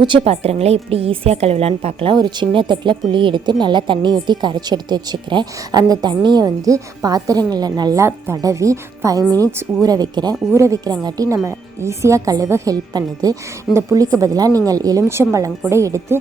ஊச்ச பாத்திரங்களை எப்படி ஈஸியாக கழுவலான்னு பார்க்கலாம். ஒரு சின்ன தட்டில் புளி எடுத்து நல்லா தண்ணி ஊற்றி கரைச்சி எடுத்து வச்சுக்கிறேன். அந்த தண்ணியை வந்து பாத்திரங்களில் நல்லா தடவி ஃபைவ் மினிட்ஸ் ஊற வைக்கிறேன். ஊற வைக்கிறங்காட்டி நம்ம ஈஸியாக கழுவ ஹெல்ப் பண்ணுது. இந்த புளிக்கு பதிலாக நீங்கள் எலுமிச்சம்பழம் கூட எடுத்து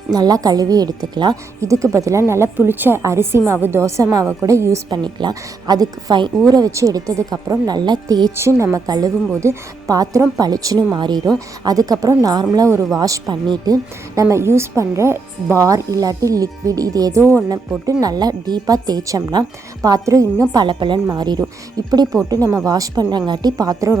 நல்லா கழுவி எடுத்துக்கலாம். இதுக்கு பதிலாக நல்லா புளிச்ச அரிசி மாவு தோசை மாவை கூட யூஸ் பண்ணிக்கலாம். அதுக்கு ஃபை ஊற வச்சு எடுத்ததுக்கப்புறம் நல்லா தேய்ச்சி நம்ம கழுவும் போது பாத்திரம் பளிச்சுன்னு மாறிடும். அதுக்கப்புறம் நார்மலாக ஒரு வாஷ் பண்ணிவிட்டு நம்ம யூஸ் பண்ணுற பார் இல்லாட்டி லிக்விட் இது ஏதோ ஒன்று போட்டு நல்லா டீப்பாக தேய்ச்சோம்னா பாத்திரம் இன்னும் பளபளன்னு மாறிடும். இப்படி போட்டு நம்ம வாஷ் பண்ணுறங்காட்டி பாத்திரம்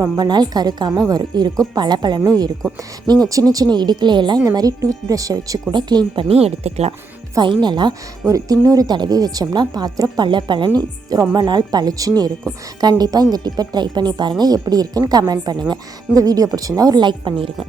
ரொம்ப நாள் கருக்காமல் வரும் இருக்கும் பளபளனும் இருக்கும். நீங்கள் சின்ன சின்ன இடுக்குல இந்த மாதிரி டூத் ப்ரஷ்ஷை வச்சு கூட க்ளீன் பண்ணி எடுத்துக்கலாம். ஃபைனலாக ஒரு தின்னூறு தடவி வச்சோம்னா பாத்திரம் பல்ல பலன்னு ரொம்ப நாள் பளிச்சுன்னு இருக்கும். கண்டிப்பாக இந்த டிப்பை ட்ரை பண்ணி பாருங்கள் எப்படி இருக்குன்னு கமெண்ட் பண்ணுங்கள் இந்த வீடியோ பிடிச்சிருந்தா ஒரு லைக் பண்ணிடுங்க